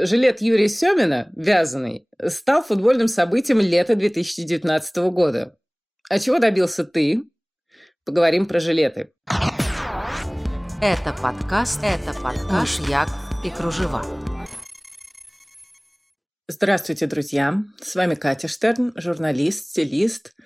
Жилет Юрия Семина, вязаный, стал футбольным событием лета 2019 года. А чего добился ты? Поговорим про жилеты. Это подкаст, это подкаст «Як и кружева». Здравствуйте, друзья! С вами Катя Штерн, журналист, стилист.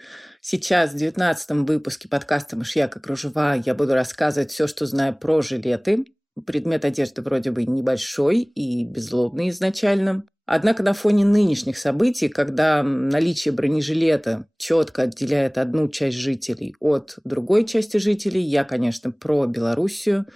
Сейчас в 19 выпуске подкаста «Мышьяк и кружева» я буду рассказывать все, что знаю про жилеты, Предмет одежды вроде бы небольшой и беззлобный изначально. Однако на фоне нынешних событий, когда наличие бронежилета четко отделяет одну часть жителей от другой части жителей, я, конечно, про Белоруссию,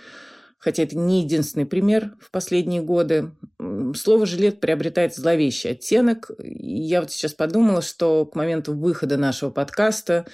хотя это не единственный пример в последние годы. Слово «жилет» приобретает зловещий оттенок. Я вот сейчас подумала, что к моменту выхода нашего подкаста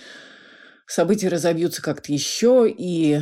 события разобьются как-то еще, и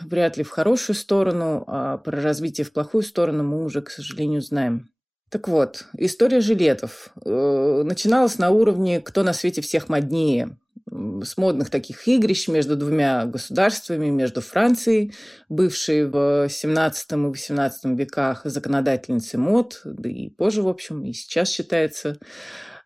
вряд ли в хорошую сторону, а про развитие в плохую сторону мы уже, к сожалению, знаем. Так вот, история жилетов э, начиналась на уровне «кто на свете всех моднее», с модных таких игрищ между двумя государствами, между Францией, бывшей в 17 и 18 веках законодательницей мод, да и позже, в общем, и сейчас считается,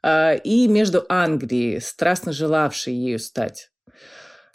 а, и между Англией, страстно желавшей ею стать.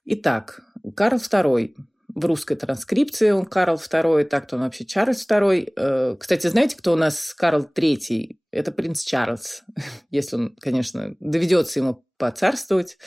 Итак, Карл II в русской транскрипции он Карл II, так-то он вообще Чарльз II. Э, кстати, знаете, кто у нас Карл III? Это принц Чарльз, если он, конечно, доведется ему поцарствовать.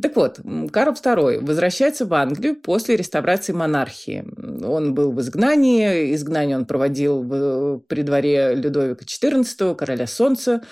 Так вот, Карл II возвращается в Англию после реставрации монархии. Он был в изгнании, изгнание он проводил в, при дворе Людовика XIV, короля солнца.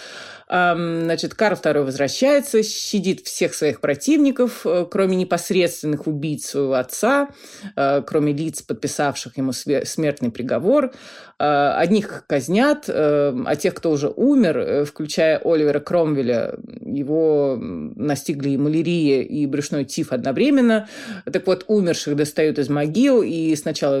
Значит, Карл II возвращается, щадит всех своих противников, э, кроме непосредственных убийц своего отца, э, кроме лиц, подписавших ему смертный приговор. Э, одних казнят, а тех, кто уже умер, включая Оливера Кромвеля, его настигли и малярия, и брюшной тиф одновременно. Так вот, умерших достают из могил и сначала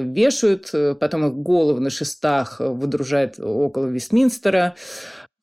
вешают, потом их головы на шестах выдружают около Вестминстера.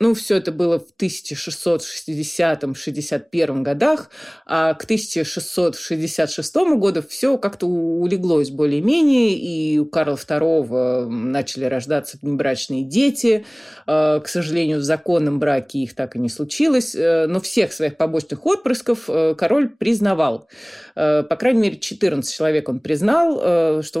Ну, все это было в 1660-61 годах, а к 1666 году все как-то улеглось более-менее, и у Карла II начали рождаться внебрачные дети. А, к сожалению, в законном браке их так и не случилось, э, но всех своих побочных отпрысков э, король признавал. Э, по крайней мере, 14 человек он признал, что,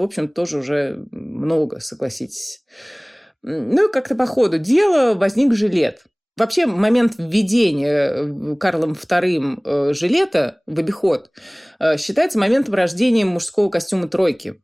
в общем, тоже уже много, согласитесь. Ну и как-то по ходу дела возник жилет. Вообще момент введения э, Карлом II э, жилета в обиход э, считается моментом рождения мужского костюма тройки.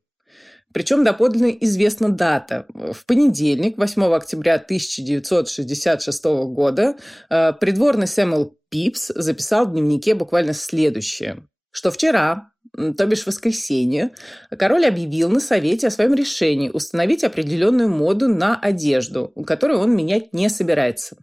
Причем доподлинно известна дата. В понедельник, 8 октября 1966 года, придворный Сэмюэл Пипс записал в дневнике буквально следующее, что вчера, то бишь воскресенье, король объявил на совете о своем решении установить определенную моду на одежду, которую он менять не собирается.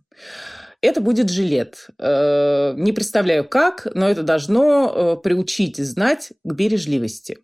Это будет жилет. Э, не представляю как, но это должно э, приучить знать к бережливости.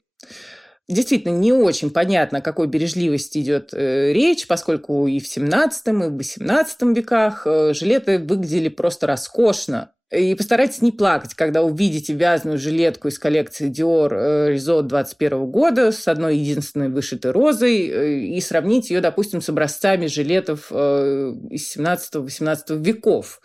Действительно, не очень понятно, о какой бережливости идет э, речь, поскольку и в 17 и в 18 веках жилеты выглядели просто роскошно. И постарайтесь не плакать, когда увидите вязаную жилетку из коллекции Dior Resort 21 года с одной единственной вышитой розой э, и сравнить ее, допустим, с образцами жилетов э, из 17-18 веков.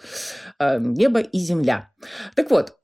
Э, Небо и земля. Так вот,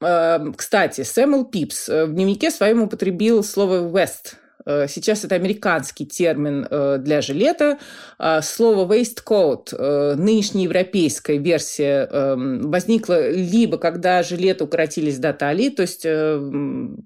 кстати, Сэмюэл Пипс в дневнике своем употребил слово «west», Э, сейчас это американский термин э, для жилета. А слово waistcoat, э, нынешняя европейская версия, эм, возникла либо когда жилеты укоротились до талии, то есть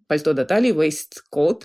пальто до талии, waistcoat,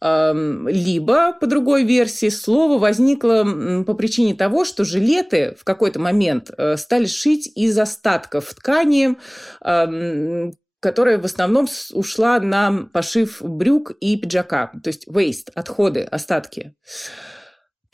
эм, либо по другой версии слово возникло по причине того, что жилеты в какой-то момент стали шить из остатков ткани, эм, которая в основном ушла на пошив брюк и пиджака, то есть waste, отходы, остатки.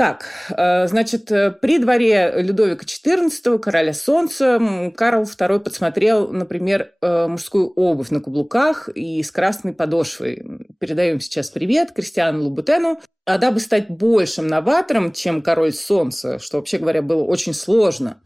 Так, э, значит, э, при дворе Людовика XIV, короля солнца, Карл II подсмотрел, например, э, мужскую обувь на каблуках и с красной подошвой. Передаем сейчас привет Кристиану Лубутену. А дабы стать большим новатором, чем король солнца, что, вообще говоря, было очень сложно,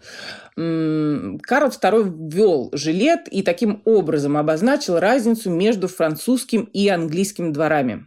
Карл II ввел жилет и таким образом обозначил разницу между французским и английским дворами.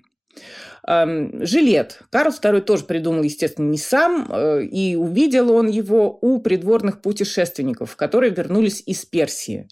Жилет. Карл II тоже придумал, естественно, не сам, э, и увидел он его у придворных путешественников, которые вернулись из Персии.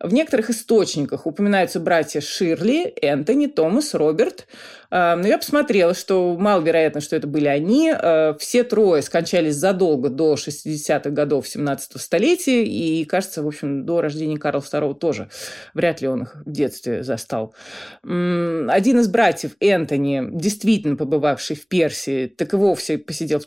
В некоторых источниках упоминаются братья Ширли, Энтони, Томас, Роберт. А, но я посмотрела, что маловероятно, что это были они. А, все трое скончались задолго до 60-х годов 17 столетия, и, кажется, в общем, до рождения Карла II тоже. Вряд ли он их в детстве застал. Один из братьев, Энтони, действительно побывавший в Персии, так и вовсе посидел в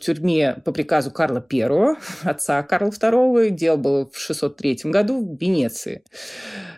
тюрьме по приказу Карла I, отца Карла II. Дело было в 603 году в Венеции.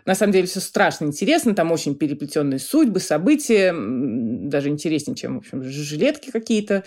На самом деле все страшно интересно, там очень переплетенные судьбы, события, даже интереснее, чем, в общем, жилетки какие-то.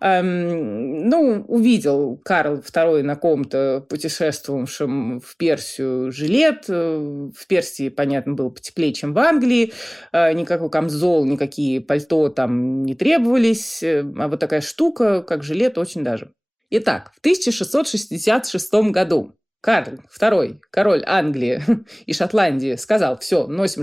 Эм, ну, увидел Карл II на ком-то путешествовавшем в Персию жилет. Э, в Персии, понятно, было потеплее, чем в Англии. Э, никакой камзол, никакие пальто там не требовались. Э, а вот такая штука, как жилет, очень даже. Итак, в 1666 году Карл II, король Англии и Шотландии, сказал, все, носим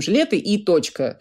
жилеты и точка.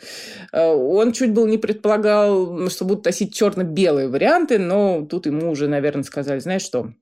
Э, он чуть было не предполагал, что будут носить черно-белые варианты, но тут ему уже, наверное, сказали, знаешь что,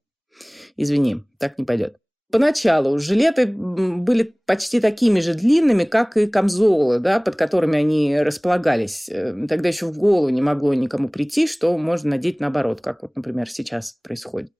извини, так не пойдет. Поначалу жилеты были почти такими же длинными, как и камзолы, да, под которыми они располагались. Э, тогда еще в голову не могло никому прийти, что можно надеть наоборот, как вот, например, сейчас происходит.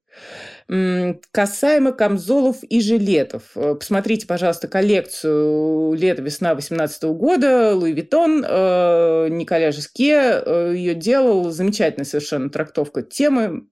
Касаемо камзолов и жилетов. Э, посмотрите, пожалуйста, коллекцию лето-весна 18 года. Луи Виттон, э, Николя Жеске э, ее делал. Замечательная совершенно трактовка темы.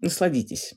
Насладитесь.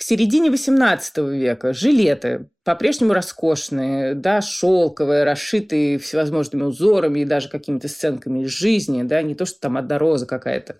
К середине XVIII века жилеты по-прежнему роскошные, да, шелковые, расшитые всевозможными узорами и даже какими-то сценками из жизни, да, не то, что там одна роза какая-то,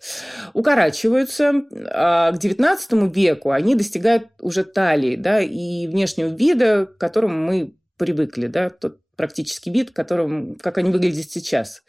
укорачиваются. А к XIX веку они достигают уже талии, да, и внешнего вида, к которому мы привыкли, да, тот практически вид, которым, как они выглядят сейчас.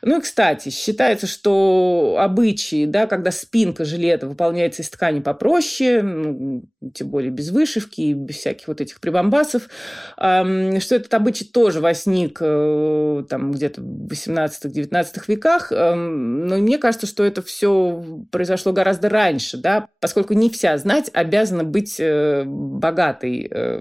Ну и, кстати, считается, что обычаи, да, когда спинка жилета выполняется из ткани попроще, тем более без вышивки и без всяких вот этих прибамбасов, что этот обычай тоже возник э, там где-то в 18-19 веках. Но мне кажется, что это все произошло гораздо раньше, да, поскольку не вся знать обязана быть э, богатой. Э,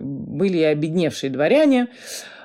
были и обедневшие дворяне,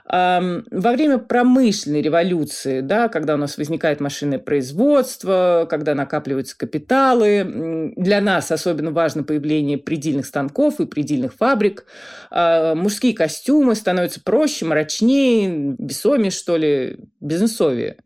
во время промышленной революции, да, когда у нас возникает машинное производство, когда накапливаются капиталы, для нас особенно важно появление предельных станков и предельных фабрик. А, мужские костюмы становятся проще, мрачнее, бессомее, что ли, бизнесовее.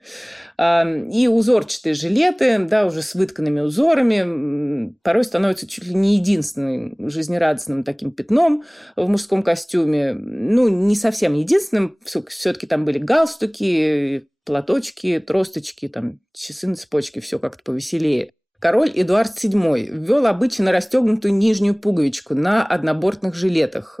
И узорчатые жилеты, да, уже с вытканными узорами, порой становятся чуть ли не единственным жизнерадостным таким пятном в мужском костюме. Ну, не совсем единственным, все-таки там были галстуки, платочки, тросточки, там, часы на цепочке, все как-то повеселее. Король Эдуард VII ввел обычно расстегнутую нижнюю пуговичку на однобортных жилетах.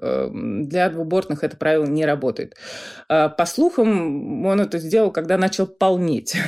Эм, для двубортных это правило не работает. Э, по слухам, он это сделал, когда начал полнеть.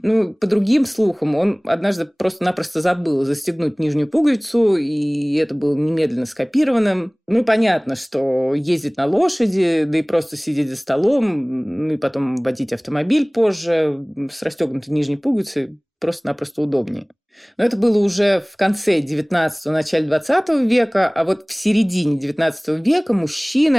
Ну, по другим слухам, он однажды просто-напросто забыл застегнуть нижнюю пуговицу, и это было немедленно скопировано. Ну, понятно, что ездить на лошади, да и просто сидеть за столом, ну и потом водить автомобиль позже с расстегнутой нижней пуговицей просто-напросто удобнее. Но это было уже в конце 19-го, начале 20 века, а вот в середине 19 века мужчины,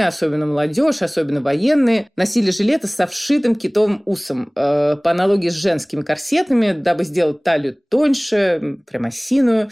особенно молодежь, особенно военные, носили жилеты со вшитым китовым усом, э, по аналогии с женскими корсетами, дабы сделать талию тоньше, прям осиную.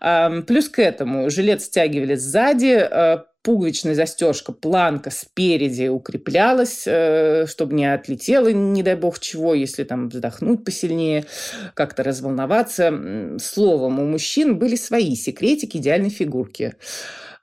Э, плюс к этому жилет стягивали сзади, э, пуговичная застежка, планка спереди укреплялась, э, чтобы не отлетела, не дай бог чего, если там вздохнуть посильнее, как-то разволноваться. Словом, у мужчин были свои секретики идеальной фигурки.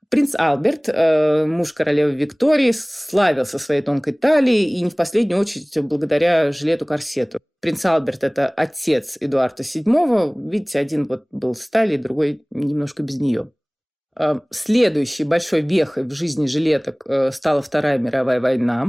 Принц Альберт, э, муж королевы Виктории, славился своей тонкой талией и не в последнюю очередь благодаря жилету-корсету. Принц Альберт – это отец Эдуарда VII. Видите, один вот был с талией, другой немножко без нее. Э, следующей большой вехой в жизни жилеток э, стала Вторая мировая война.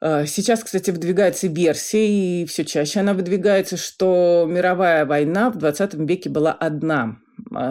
Э, сейчас, кстати, выдвигается версия, и все чаще она выдвигается, что мировая война в 20 веке была одна,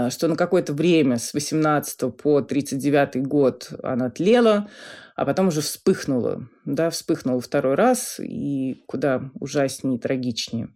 что на какое-то время с 18 по 39 год она тлела, а потом уже вспыхнула. Да, вспыхнула второй раз, и куда ужаснее и трагичнее.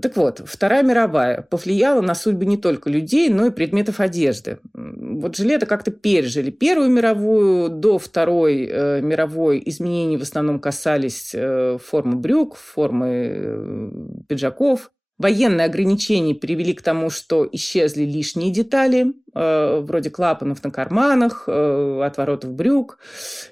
Так вот, Вторая мировая повлияла на судьбы не только людей, но и предметов одежды. Вот жилеты как-то пережили Первую мировую, до Второй э, мировой изменения в основном касались э, формы брюк, формы э, пиджаков. Военные ограничения привели к тому, что исчезли лишние детали, э, вроде клапанов на карманах, э, отворотов брюк,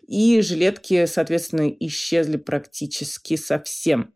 и жилетки, соответственно, исчезли практически совсем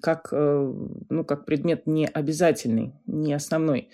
как, э, ну, как предмет не обязательный, не основной.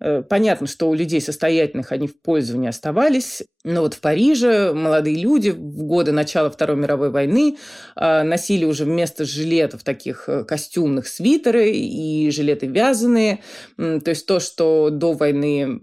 Э, понятно, что у людей состоятельных они в пользовании оставались, но вот в Париже молодые люди в годы начала Второй мировой войны э, носили уже вместо жилетов таких костюмных свитеры и жилеты вязаные. То есть то, что до войны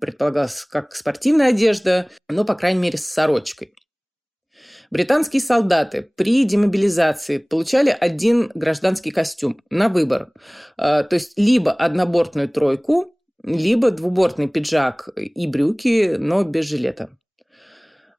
предполагалось как спортивная одежда, но, по крайней мере, с сорочкой. Британские солдаты при демобилизации получали один гражданский костюм на выбор. А, то есть либо однобортную тройку, либо двубортный пиджак и брюки, но без жилета.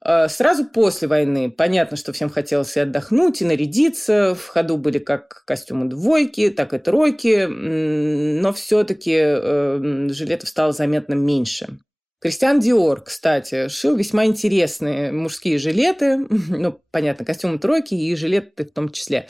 А, сразу после войны понятно, что всем хотелось и отдохнуть, и нарядиться. В ходу были как костюмы двойки, так и тройки, но все-таки э, жилетов стало заметно меньше. Кристиан Диор, кстати, шил весьма интересные мужские жилеты, ну, понятно, костюмы тройки и жилеты в том числе.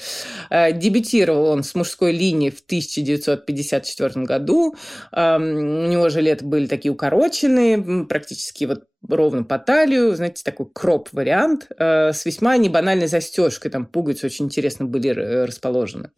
Э, дебютировал он с мужской линии в 1954 году. Эм, у него жилеты были такие укороченные, практически вот ровно по талию, знаете, такой кроп-вариант, э, с весьма небанальной застежкой, там пуговицы очень интересно были расположены.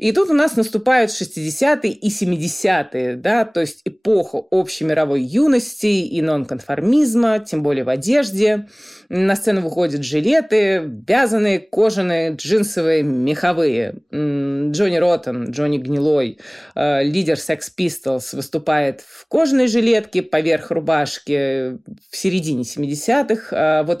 И тут у нас наступают 60-е и 70-е, да, то есть эпоха общей мировой юности и нонконформизма, тем более в одежде. На сцену выходят жилеты, вязаные, кожаные, джинсовые, меховые. Джонни Роттен, Джонни Гнилой, э, лидер Sex Pistols, выступает в кожаной жилетке поверх рубашки в середине 70-х. А вот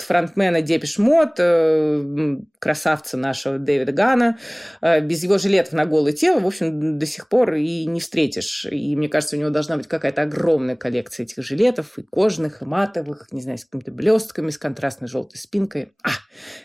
фронтмена Депиш Мод, э, красавца нашего Дэвида Гана, э, без его жилетов на голое тело, в общем, до сих пор и не встретишь. И мне кажется, у него должна быть какая-то огромная коллекция этих жилетов, и кожаных, и матовых, не знаю, с какими-то блестками, с контрастом красной желтой спинкой. А,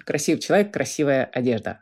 красивый человек, красивая одежда.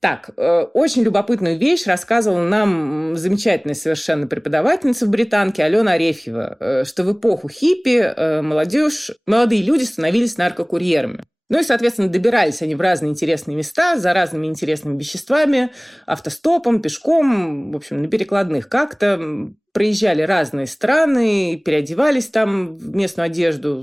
Так, э, очень любопытную вещь рассказывала нам замечательная совершенно преподавательница в Британке Алена Арефьева, э, что в эпоху хиппи молодежь, молодые люди становились наркокурьерами. Ну и, соответственно, добирались они в разные интересные места за разными интересными веществами, автостопом, пешком, в общем, на перекладных как-то. Проезжали разные страны, переодевались там в местную одежду,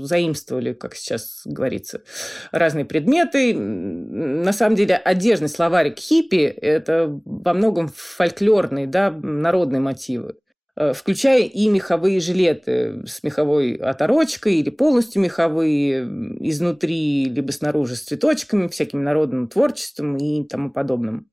заимствовали, как сейчас говорится, разные предметы. На самом деле, одежный словарик хиппи – это во многом фольклорные, да, народные мотивы. Э, включая и меховые жилеты с меховой оторочкой или полностью меховые, изнутри либо снаружи с цветочками, всяким народным творчеством и тому подобным.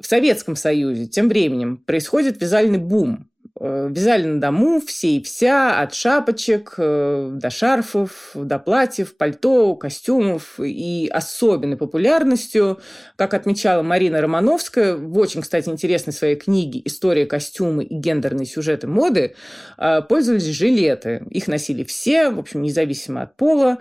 В Советском Союзе тем временем происходит вязальный бум. Э, вязали на дому все и вся, от шапочек э, до шарфов, до платьев, пальто, костюмов. И особенной популярностью, как отмечала Марина Романовская, в очень, кстати, интересной своей книге «История костюмы и гендерные сюжеты моды», э, пользовались жилеты. Их носили все, в общем, независимо от пола,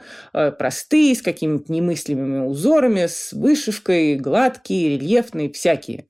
простые, с какими-то немыслимыми узорами, с вышивкой, гладкие, рельефные, всякие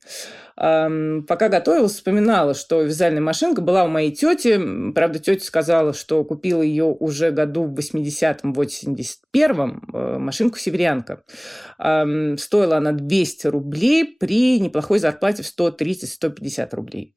пока готовилась, вспоминала, что вязальная машинка была у моей тети. Правда, тетя сказала, что купила ее уже году в 80-м, 81-м, э, машинку «Северянка». Стоила она 200 рублей при неплохой зарплате в 130-150 рублей.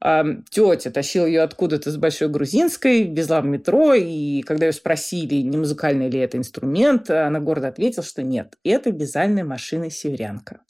Тетя тащила ее откуда-то с Большой Грузинской, везла в метро, и когда ее спросили, не музыкальный ли это инструмент, она гордо ответила, что нет, это вязальная машина «Северянка».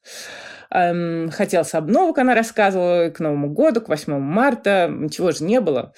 Хотелось обновок, она рассказывала, к Новому году, к 8 марта. Ничего же не было.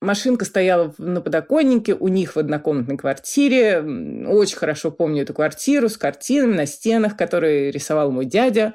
Машинка стояла на подоконнике у них в однокомнатной квартире. Очень хорошо помню эту квартиру с картинами на стенах, которые рисовал мой дядя.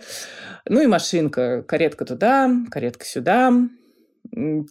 Ну и машинка. Каретка туда, каретка сюда.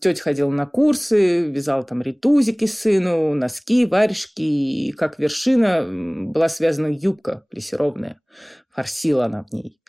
Тетя ходила на курсы, вязала там ритузики сыну, носки, варежки. И как вершина была связана юбка плессированная. Форсила она в ней.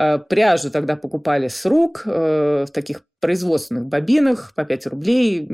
Э, пряжу тогда покупали с рук э, в таких производственных бобинах по 5 рублей.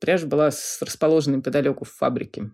Пряжа была расположена неподалеку в фабрике.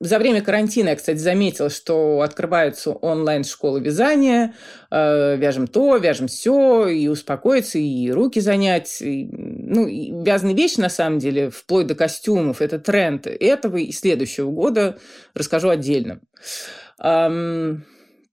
За время карантина я, кстати, заметила, что открываются онлайн-школы вязания, э, вяжем то, вяжем все, и успокоиться, и руки занять. И, ну, и вязаные вещи, на самом деле, вплоть до костюмов, это тренд этого и следующего года, расскажу отдельно.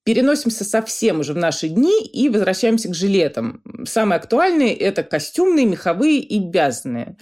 Переносимся совсем уже в наши дни и возвращаемся к жилетам. Самые актуальные – это костюмные, меховые и вязаные.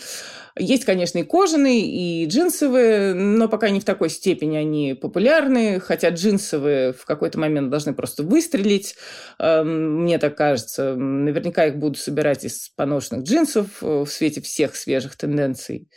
Есть, конечно, и кожаные, и джинсовые, но пока не в такой степени они популярны, хотя джинсовые в какой-то момент должны просто выстрелить. Эм, мне так кажется. Наверняка их буду собирать из поношенных джинсов э, в свете всех свежих тенденций.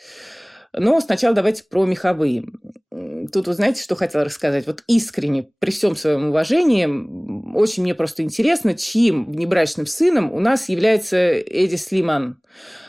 Но сначала давайте про меховые. Тут вы знаете, что хотела рассказать? Вот искренне, при всем своем уважении, очень мне просто интересно, чьим внебрачным сыном у нас является Эдди Слиман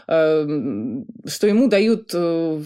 эм, что ему дают э,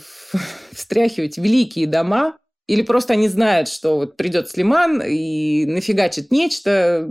встряхивать великие дома, или просто они знают, что вот придет Слиман и нафигачит нечто,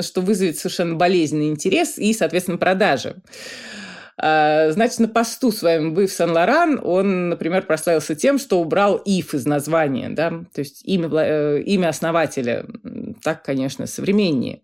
что вызовет совершенно болезненный интерес и, соответственно, продажи. А, значит, на посту своем в Сен-Лоран он, например, прославился тем, что убрал «ив» из названия, да, то есть имя, э, имя основателя. Так, конечно, современнее.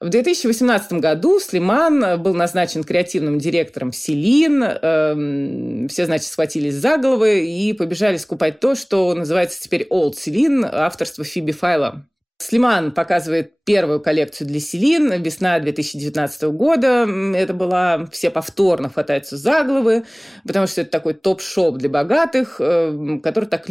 В 2018 году Слиман был назначен креативным директором Селин. Эм, все, значит, схватились за головы и побежали скупать то, что называется теперь Old Селин, авторство Фиби Файла. Слиман показывает первую коллекцию для Селин, весна 2019 года. Это была, все повторно хватаются за головы, потому что это такой топ-шоп для богатых, э, который так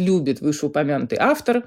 любит вышеупомянутый автор.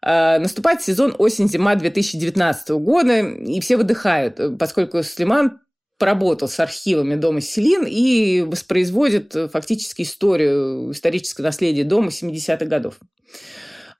А, наступает сезон осень-зима 2019 года, и все выдыхают, поскольку Слиман поработал с архивами дома Селин и воспроизводит фактически историю, историческое наследие дома 70-х годов.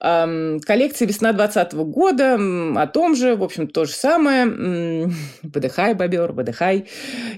Коллекция весна 2020 года о том же, в общем, то же самое. Выдыхай, бобер, выдыхай.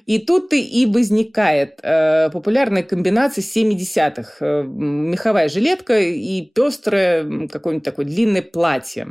И тут и возникает э, популярная комбинация 70-х. Э, меховая жилетка и пестрое какое-нибудь такое длинное платье.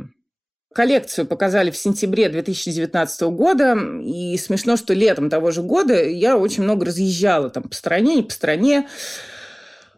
Коллекцию показали в сентябре 2019 года, и смешно, что летом того же года я очень много разъезжала там по стране, не по стране.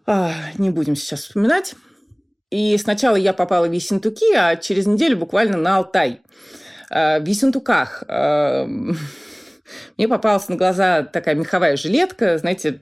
А, не будем сейчас вспоминать. И сначала я попала в Ессентуки, а через неделю буквально на Алтай. А, в Ессентуках а, мне попалась на глаза такая меховая жилетка, знаете,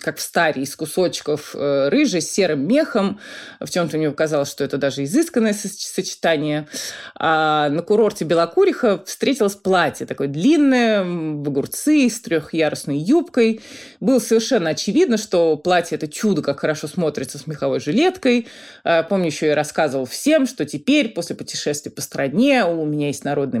как в старе, из кусочков э, рыжей с серым мехом. В чем-то мне показалось, что это даже изысканное сочетание. А на курорте Белокуриха встретилось платье такое длинное, в огурцы, с трехъярусной юбкой. Было совершенно очевидно, что платье – это чудо, как хорошо смотрится с меховой жилеткой. А, помню, еще я рассказывал всем, что теперь, после путешествия по стране, у меня есть народные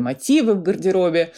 мотивы в гардеробе.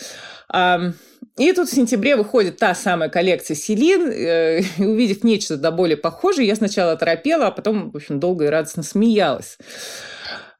И тут в сентябре выходит та самая коллекция Селин, э, и увидев нечто до более похожее, я сначала оторопела, а потом, в общем, долго и радостно смеялась.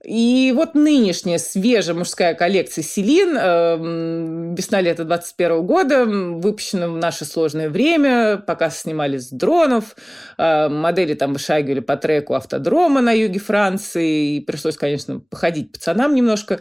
И вот нынешняя свежая мужская коллекция Селин э, весна-лето 21 года выпущена в наше сложное время, пока снимали с дронов, э, модели там вышагивали по треку автодрома на юге Франции, и пришлось, конечно, походить пацанам немножко.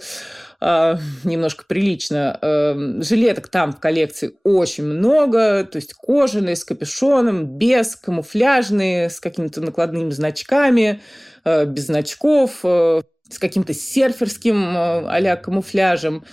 А, немножко прилично. Эм, жилеток там в коллекции очень много, то есть кожаные, с капюшоном, без, камуфляжные, с какими-то накладными значками, э, без значков, э, с каким-то серферским э, а камуфляжем,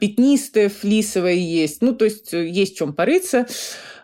пятнистые, флисовые есть. Ну, то есть есть в чем порыться.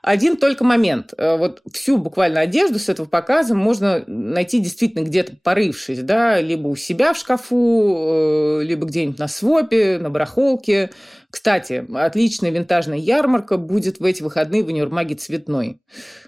Один только момент. Э, вот всю буквально одежду с этого показа можно найти действительно где-то порывшись, да, либо у себя в шкафу, э, либо где-нибудь на свопе, на барахолке. Кстати, отличная винтажная ярмарка будет в эти выходные в универмаге «Цветной».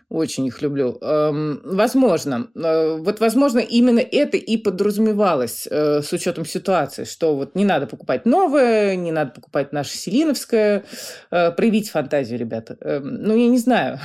Очень их люблю. Эм, возможно. Э, вот, возможно, именно это и подразумевалось э, с учетом ситуации, что вот не надо покупать новое, не надо покупать наше Селиновское. Э, проявить фантазию, ребята. Эм, ну, я не знаю.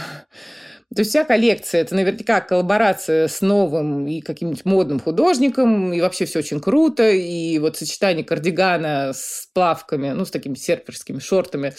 То есть вся коллекция – это наверняка коллаборация с новым и каким-нибудь модным художником, и вообще все очень круто, и вот сочетание кардигана с плавками, ну, с такими серферскими шортами,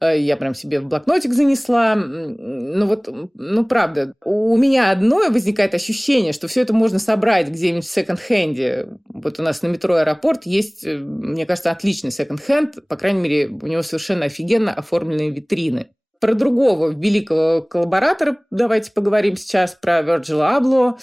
э, я прям себе в блокнотик занесла. Ну вот, ну, правда, у меня одно возникает ощущение, что все это можно собрать где-нибудь в секонд-хенде. Вот у нас на метро «Аэропорт» есть, э, мне кажется, отличный секонд-хенд, по крайней мере, у него совершенно офигенно оформленные витрины. Про другого великого коллаборатора давайте поговорим сейчас, про Вирджила Абло.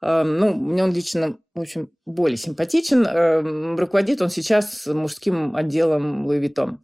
Ну, мне он лично, в общем, более симпатичен. Руководит он сейчас мужским отделом Louis Vuitton.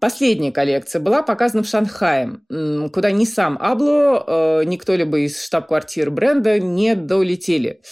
Последняя коллекция была показана в Шанхае, куда ни сам Абло, э, ни кто-либо из штаб-квартир бренда не долетели.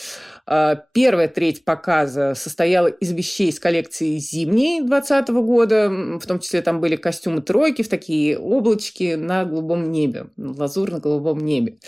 А, первая треть показа состояла из вещей из коллекции зимней 2020 года, в том числе там были костюмы тройки в такие облачки на голубом небе, лазурно-голубом небе.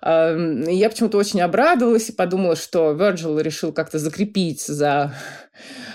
А, я почему-то очень обрадовалась и подумала, что Virgil решил как-то закрепить за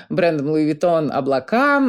брендом Louis Vuitton облака,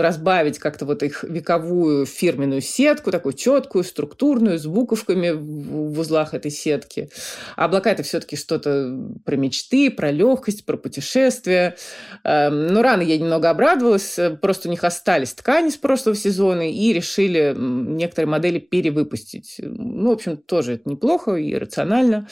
разбавить как-то вот их вековую фирменную сетку, такую четкую, структурную, с буковками в узлах этой сетки. А облака – это все-таки что-то про мечты, про легкость, про путешествия. Эм, но рано я немного обрадовалась, просто у них остались ткани с прошлого сезона и решили некоторые модели перевыпустить. Ну, в общем, тоже это неплохо и рационально.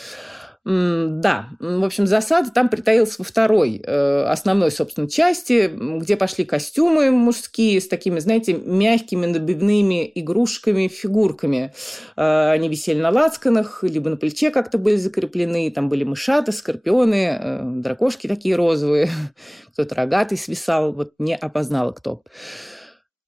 Да, в общем, засада там притаилась во второй э, основной, собственно, части, где пошли костюмы мужские с такими, знаете, мягкими набивными игрушками, фигурками. Э, они висели на лацканах, либо на плече как-то были закреплены. Там были мышаты, скорпионы, э, дракошки такие розовые. Кто-то рогатый свисал, вот не опознала кто.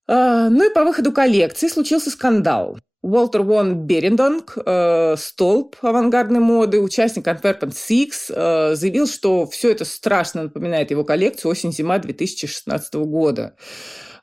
Ну и по выходу коллекции случился скандал. Уолтер Вон Берендонг, э, столб авангардной моды, участник Antwerpen Six, э, заявил, что все это страшно напоминает его коллекцию осень-зима 2016 года.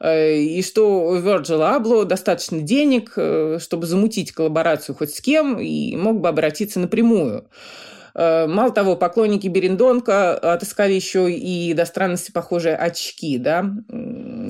Э, и что у Virgil Abloh достаточно денег, э, чтобы замутить коллаборацию хоть с кем, и мог бы обратиться напрямую. Э, мало того, поклонники Берендонка отыскали еще и до странности похожие очки, да,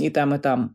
и там, и там.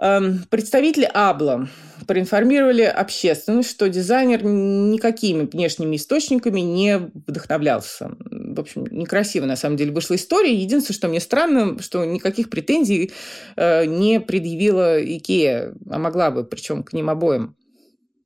Эм, представители Абла проинформировали общественность, что дизайнер никакими внешними источниками не вдохновлялся. В общем, некрасиво на самом деле вышла история. Единственное, что мне странно, что никаких претензий э, не предъявила Икея, а могла бы, причем к ним обоим.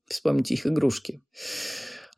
Вспомните их игрушки.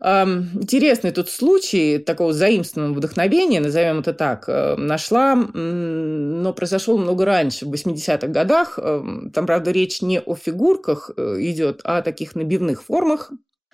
Интересный тут случай такого заимственного вдохновения, назовем это так, э, нашла, но произошел много раньше, в 80-х годах. Там, правда, речь не о фигурках э, идет, а о таких набивных формах,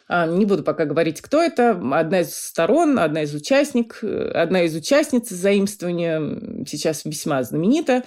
не буду пока говорить, кто это. Одна из сторон, одна из участник, э, одна из участниц заимствования сейчас весьма знаменита.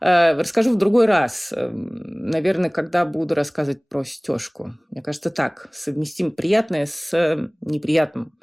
А, расскажу в другой раз. Эм, наверное, когда буду рассказывать про стежку. Мне кажется, так. Совместим приятное с неприятным.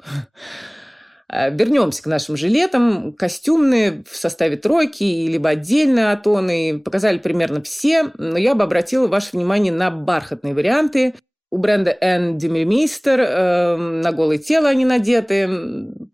А, вернемся к нашим жилетам. Костюмные в составе тройки, либо отдельно атоны. Показали примерно все, но я бы обратила ваше внимание на бархатные варианты – у бренда N Демельмейстер э, на голое тело они надеты,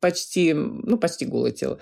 почти, ну, почти голое тело.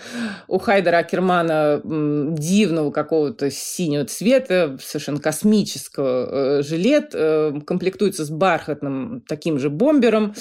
У Хайдера Акермана дивного какого-то синего цвета, совершенно космического э, жилет, э, комплектуется с бархатным таким же бомбером.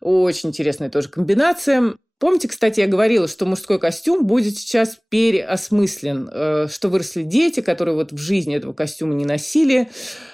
Очень интересная тоже комбинация. Помните, кстати, я говорила, что мужской костюм будет сейчас переосмыслен, э, что выросли дети, которые вот в жизни этого костюма не носили,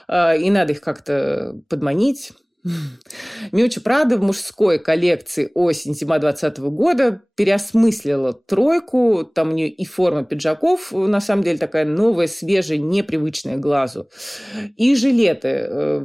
э, и надо их как-то подманить, Миучи Прада в мужской коллекции осень-зима 2020 года переосмыслила тройку. Там у нее и форма пиджаков, на самом деле, такая новая, свежая, непривычная глазу. И жилеты э,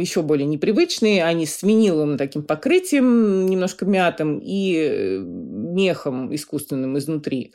еще более непривычные. Они с виниловым таким покрытием, немножко мятым, и э, мехом искусственным изнутри.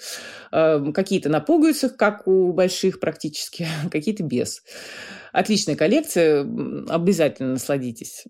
Э, какие-то на пуговицах, как у больших практически, какие-то без. Отличная коллекция, обязательно насладитесь.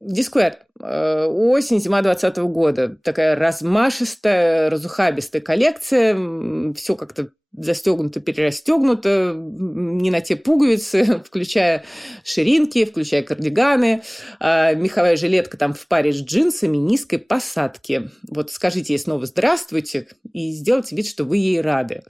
Дисквер. Э, осень, зима 2020 года. Такая размашистая, разухабистая коллекция. Все как-то застегнуто, перерастегнуто, не на те пуговицы, включая ширинки, включая кардиганы. А меховая жилетка там в паре с джинсами низкой посадки. Вот скажите ей снова «здравствуйте» и сделайте вид, что вы ей рады.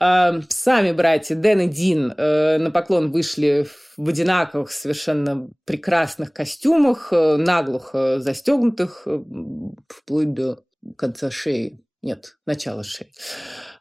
А сами братья Дэн и Дин э, на поклон вышли в одинаковых совершенно прекрасных костюмах, э, наглухо застегнутых, э, вплоть до конца шеи. Нет, начала шеи.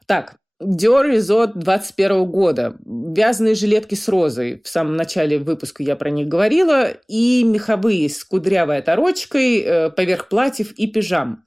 Так, Dior Resort 21 года. Вязаные жилетки с розой. В самом начале выпуска я про них говорила. И меховые с кудрявой оторочкой э, поверх платьев и пижам.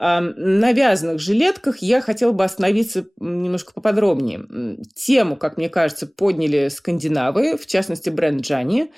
На вязаных жилетках я хотела бы остановиться немножко поподробнее. Тему, как мне кажется, подняли скандинавы, в частности, бренд Джани.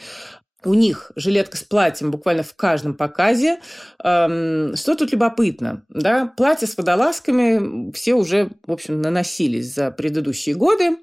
У них жилетка с платьем буквально в каждом показе. Эм, что тут любопытно? Да? Платья с водолазками все уже, в общем, наносились за предыдущие годы.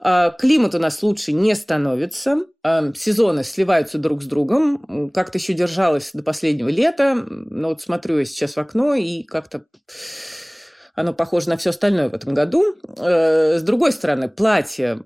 Э, климат у нас лучше не становится. Э, сезоны сливаются друг с другом. Как-то еще держалось до последнего лета. Но вот смотрю я сейчас в окно и как-то оно похоже на все остальное в этом году. Э, с другой стороны, платье,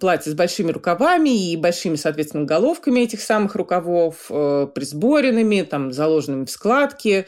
платье с большими рукавами и большими, соответственно, головками этих самых рукавов, э, присборенными, там, заложенными в складки,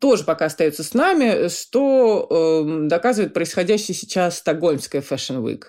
тоже пока остается с нами, что эм, доказывает происходящее сейчас Стокгольмская Fashion Week.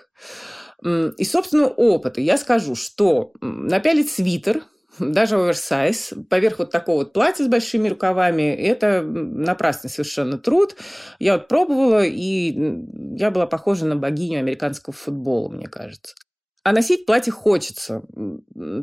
И собственного опыта я скажу, что напялить свитер – даже оверсайз, поверх вот такого вот платья с большими рукавами, это напрасный совершенно труд. Я вот пробовала, и я была похожа на богиню американского футбола, мне кажется. А носить платье хочется.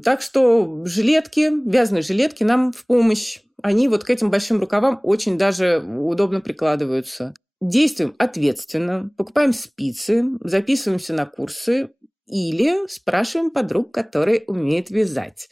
Так что жилетки, вязаные жилетки нам в помощь. Они вот к этим большим рукавам очень даже удобно прикладываются. Действуем ответственно, покупаем спицы, записываемся на курсы, или спрашиваем подруг, которые умеют вязать.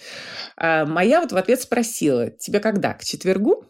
А моя вот в ответ спросила, тебе когда, к четвергу?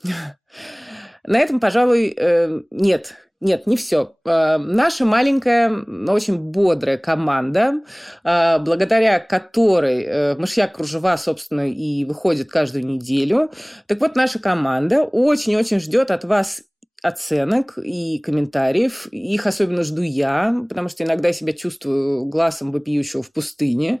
На этом, пожалуй, э, нет, нет, не все. Э, наша маленькая, но очень бодрая команда, э, благодаря которой мышьяк кружева, собственно, и выходит каждую неделю. Так вот, наша команда очень-очень ждет от вас оценок и комментариев. Их особенно жду я, потому что иногда я себя чувствую глазом вопиющего в пустыне.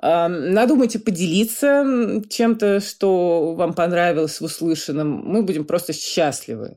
Надумайте поделиться чем-то, что вам понравилось в услышанном. Мы будем просто счастливы.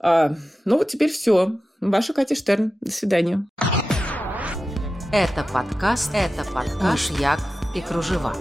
А, ну вот теперь все. Ваша Катя Штерн. До свидания. Это подкаст, это подкаш «Як и кружева».